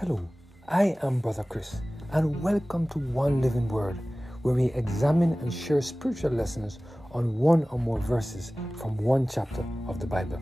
Hello, I am Brother Chris, and welcome to One Living Word, where we examine and share spiritual lessons on one or more verses from one chapter of the Bible.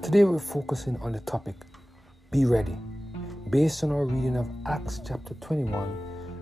Today we're focusing on the topic Be Ready, based on our reading of Acts chapter 21,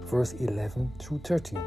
verse 11 through 13.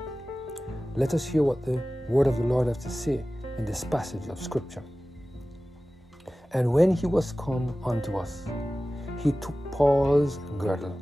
Let us hear what the word of the Lord has to say in this passage of Scripture. And when he was come unto us, he took Paul's girdle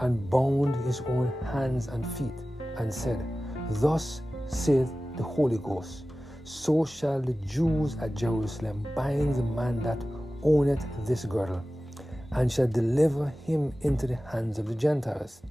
and bound his own hands and feet and said, Thus saith the Holy Ghost, so shall the Jews at Jerusalem bind the man that owneth this girdle, and shall deliver him into the hands of the Gentiles.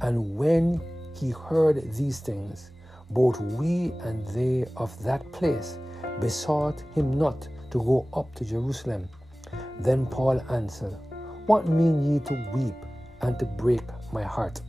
And when he heard these things, both we and they of that place besought him not to go up to Jerusalem. Then Paul answered, what mean ye to weep and to break my heart?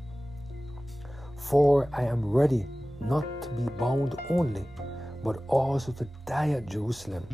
For I am ready not to be bound only, but also to die at Jerusalem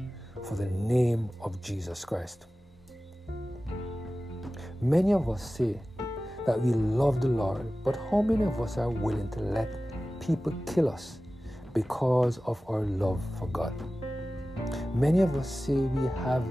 for the name of Jesus Christ. Many of us say that we love the Lord, but how many of us are willing to let people kill us because of our love for God? Many of us say we have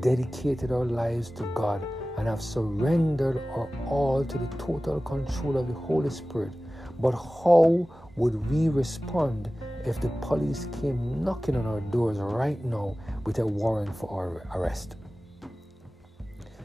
dedicated our lives to God and have surrendered our all to the total control of the Holy Spirit. But how would we respond if the police came knocking on our doors right now with a warrant for our arrest?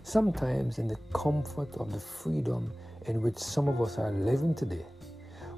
Sometimes, in the comfort of the freedom in which some of us are living today,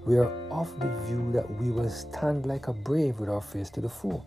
we are of the view that we will stand like a brave with our face to the foe.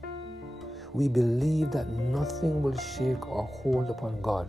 We believe that nothing will shake or hold upon God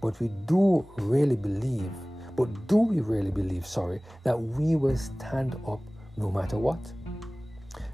but we do really believe, but do we really believe, sorry, that we will stand up no matter what?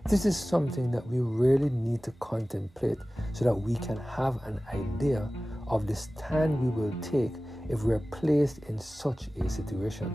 This is something that we really need to contemplate so that we can have an idea of the stand we will take if we are placed in such a situation.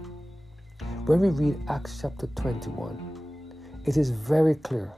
When we read Acts chapter 21, it is very clear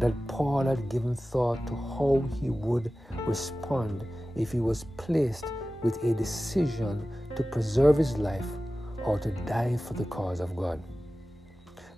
that Paul had given thought to how he would respond if he was placed with a decision to preserve his life or to die for the cause of God.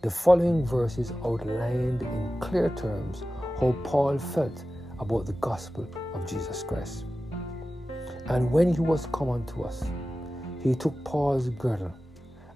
The following verses outlined in clear terms how Paul felt about the gospel of Jesus Christ. And when he was come unto us, he took Paul's girdle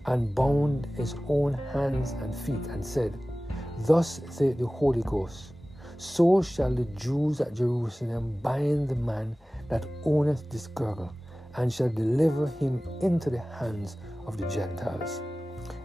and bound his own hands and feet and said, Thus saith the Holy Ghost, so shall the Jews at Jerusalem bind the man that owneth this girdle, and shall deliver him into the hands of the Gentiles.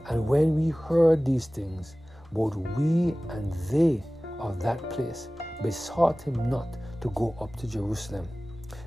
And when we heard these things, both we and they of that place besought him not to go up to Jerusalem.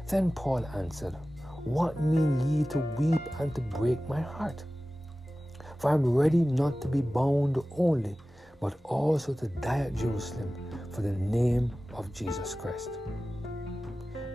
Then Paul answered, What mean ye to weep and to break my heart? For I am ready not to be bound only, but also to die at Jerusalem for the name of Jesus Christ.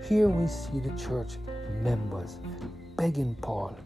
Here we see the church members begging Paul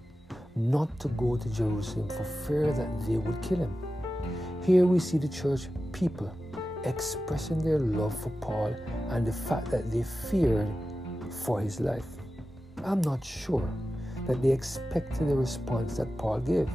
not to go to Jerusalem for fear that they would kill him. Here we see the church people expressing their love for Paul and the fact that they feared for his life. I'm not sure that they expected the response that Paul gave.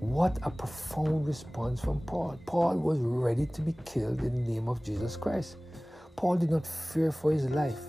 What a profound response from Paul. Paul was ready to be killed in the name of Jesus Christ. Paul did not fear for his life.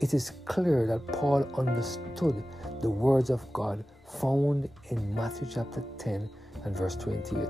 It is clear that Paul understood the words of God found in Matthew chapter 10 and verse 28.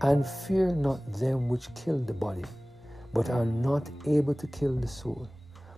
And fear not them which kill the body, but are not able to kill the soul,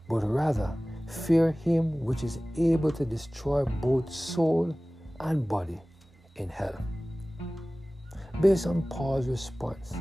but rather fear him which is able to destroy both soul and body in hell. Based on Paul's response,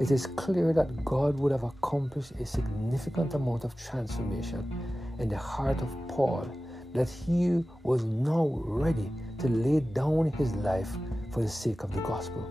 it is clear that God would have accomplished a significant amount of transformation in the heart of Paul that he was now ready to lay down his life for the sake of the gospel.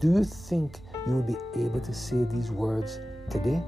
Do you think you will be able to say these words today?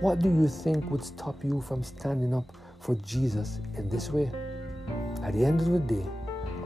What do you think would stop you from standing up for Jesus in this way? At the end of the day,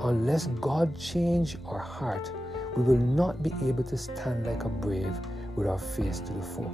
unless God change our heart, we will not be able to stand like a brave with our face to the foe.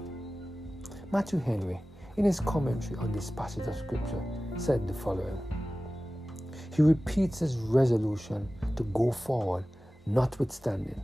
Matthew Henry, in his commentary on this passage of Scripture, said the following He repeats his resolution to go forward, notwithstanding.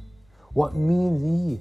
What mean ye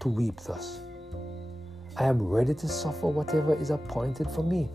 to weep thus? I am ready to suffer whatever is appointed for me.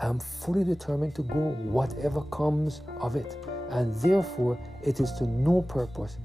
I am fully determined to go whatever comes of it, and therefore it is to no purpose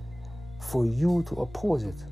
for you to oppose it.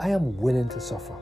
I am willing to suffer,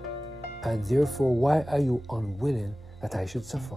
and therefore why are you unwilling that I should suffer?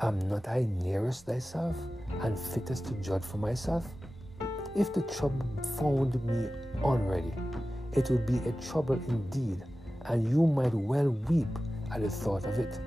Am not I nearest thyself and fittest to judge for myself? If the trouble found me unready, it would be a trouble indeed, and you might well weep at the thought of it.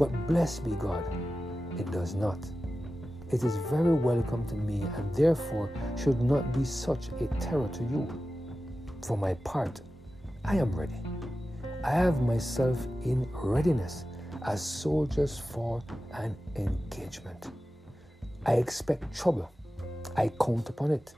But blessed be God, it does not. It is very welcome to me, and therefore should not be such a terror to you. For my part, I am ready. I have myself in readiness as soldiers for an engagement. I expect trouble. I count upon it.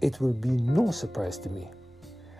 It will be no surprise to me.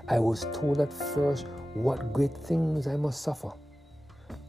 I was told at first what great things I must suffer.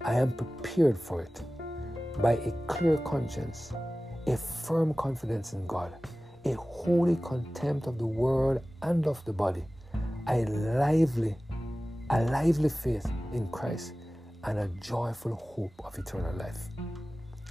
I am prepared for it by a clear conscience, a firm confidence in God, a holy contempt of the world and of the body, a lively, a lively faith in Christ, and a joyful hope of eternal life.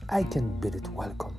I can bid it welcome,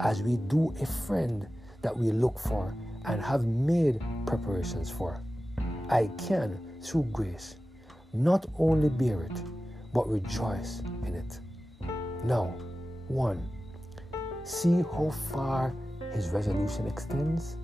as we do a friend that we look for and have made preparations for. I can, through grace, not only bear it, but rejoice in it. Now, one, see how far his resolution extends.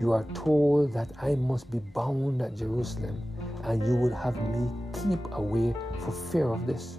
You are told that I must be bound at Jerusalem and you will have me keep away for fear of this.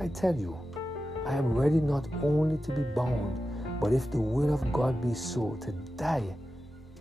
I tell you, I am ready not only to be bound, but if the will of God be so, to die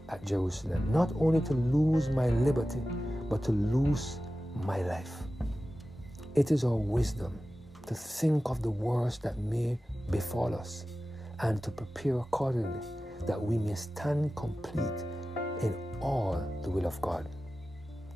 at Jerusalem, not only to lose my liberty, but to lose my life. It is our wisdom to think of the worst that may befall us and to prepare accordingly that we may stand complete in all the will of God.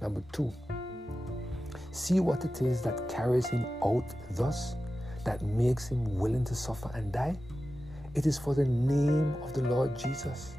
Number two, See what it is that carries him out thus, that makes him willing to suffer and die? It is for the name of the Lord Jesus.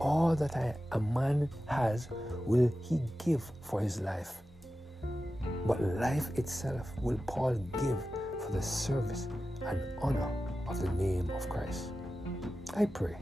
All that I, a man has will he give for his life. But life itself will Paul give for the service and honor of the name of Christ. I pray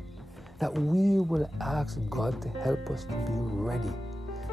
that we will ask God to help us to be ready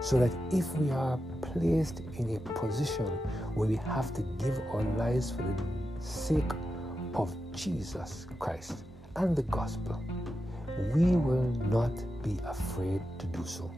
so that if we are placed in a position where we have to give our lives for the sake of Jesus Christ and the gospel, we will not be afraid to do so.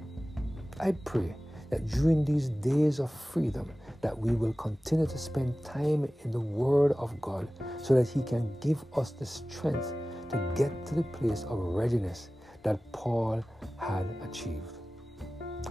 I pray that during these days of freedom that we will continue to spend time in the word of God so that he can give us the strength to get to the place of readiness that Paul had achieved.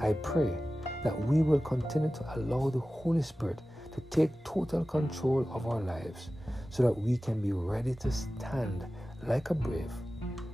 I pray that we will continue to allow the Holy Spirit to take total control of our lives so that we can be ready to stand like a brave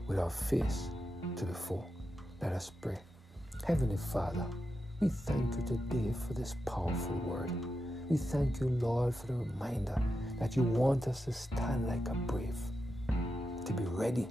with our face to the foe. Let us pray. Heavenly Father, we thank you today for this powerful word. We thank you, Lord, for the reminder that you want us to stand like a brave, to be ready.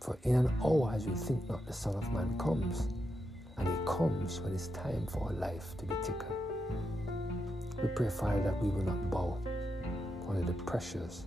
For in an hour as we think not the Son of Man comes, and he comes when it's time for our life to be taken. We pray, Father, that we will not bow under the pressures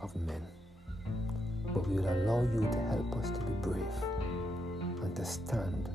of men, but we will allow you to help us to be brave and to stand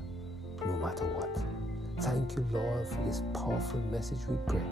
no matter what. Thank you, Lord, for this powerful message we pray.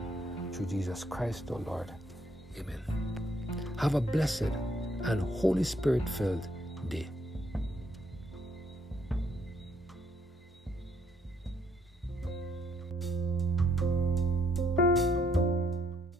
Through Jesus Christ, our Lord. Amen. Have a blessed and Holy Spirit filled day.